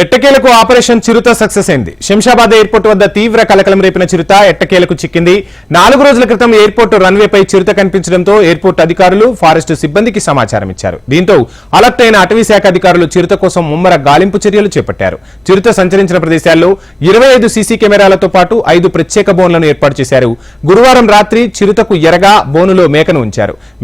ఎట్టకేలకు ఆపరేషన్ చిరుత సక్సెస్ అయింది. శంషాబాద్ ఎయిర్పోర్ట్ వద్ద తీవ్ర కలకలం రేపిన చిరుత ఎట్టకేలకు చిక్కింది. నాలుగు రోజుల క్రితం ఎయిర్పోర్ట్ రన్వేపై చిరుత కనిపించడంతో ఎయిర్పోర్ట్ అధికారులు ఫారెస్ట్ సిబ్బందికి సమాచారం ఇచ్చారు. దీంతో అలర్ట్ అయిన అటవీ శాఖ అధికారులు చిరుత కోసం ముమ్మర గాలింపు చర్యలు చేపట్టారు. చిరుత సంచరించిన ప్రదేశాల్లో ఇరవై ఐదు సీసీ కెమెరాలతో పాటు ఐదు ప్రత్యేక బోన్లను ఏర్పాటు చేశారు. గురువారం రాత్రి చిరుతకు ఎరగా బోనులో మేకను ఉంచారు.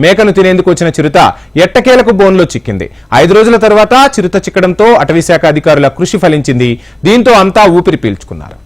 మేకను తినేందుకు వచ్చిన చిరుత ఎట్టకేలకు బోన్లో చిక్కింది. ఐదు రోజుల తర్వాత చిరుత చిక్కడంతో అటవీ శాఖ అధికారుల కృషి ఫలించింది. దీంతో అంతా ఊపిరి పీల్చుకున్నారు.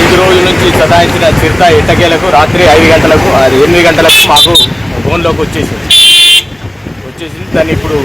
ఐదు రోజుల నుంచి సదాయించిన చిరుత ఎట్టకేలకు రాత్రి ఐదు గంటలకు అది ఎనిమిది గంటలకు మాకు ఫోన్లోకి వచ్చేసింది. వచ్చేసింది. దాన్ని ఇప్పుడు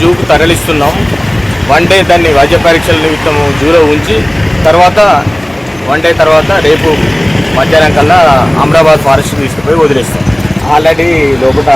జూకు తరలిస్తున్నాం. వన్ డే దాన్ని వైద్య పరీక్షల నిమిత్తం జూలో ఉంచి తర్వాత వన్ డే తర్వాత రేపు మధ్యాహ్నం కల్లా అమరాబాద్ ఫారెస్ట్ తీసుకుపోయి వదిలేస్తాం. ఆల్రెడీ లోపల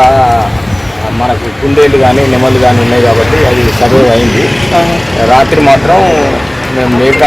మనకు కుందేళ్ళు కానీ నెమలు కానీ ఉన్నాయి కాబట్టి అది సర్వే అయింది. రాత్రి మాత్రం మేము మేక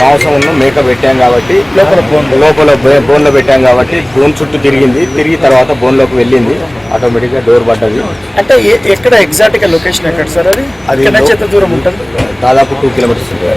మాంసం ఉన్న మేక పెట్టాం కాబట్టి లోపల బోన్. లోపల బోన్లో పెట్టాం కాబట్టి బోన్ చుట్టూ తిరిగింది. తిరిగి తర్వాత బోన్లోకి వెళ్ళింది. ఆటోమేటిక్గా డోర్ పడ్డది. అంటే ఎక్కడ ఎగ్జాక్ట్గా లొకేషన్ ఎక్కడ సార్ అది? అది ఎంత దూరం ఉంటుంది? దాదాపు టూ కిలోమీటర్స్ ఉంటుంది.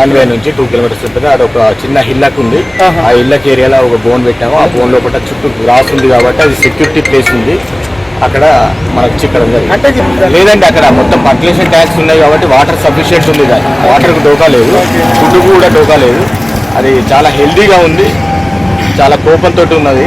రన్వే నుంచి టూ కిలోమీటర్స్ ఉంటుంది. అది ఒక చిన్న హిల్లక్ ఉంది. ఆ హిల్లక్ ఏరియాలో ఒక బోన్ పెట్టాము. ఆ బోన్ లోపల చుట్టూ గ్రాస్ ఉంది కాబట్టి అది సెక్యూరిటీ ప్లేస్ ఉంది. అక్కడ మనకు చిక్కడం జరిగింది. అంటే లేదండి అక్కడ మొత్తం పర్టిలేషన్ ట్యాంక్స్ ఉన్నాయి కాబట్టి వాటర్ సఫిషియెంట్ ఉంది దాన్ని వాటర్కి డోకా లేదు. ఫుడ్ కూడా డోకా లేదు. అది చాలా హెల్దీగా ఉంది. చాలా కోపంతో ఉన్నది.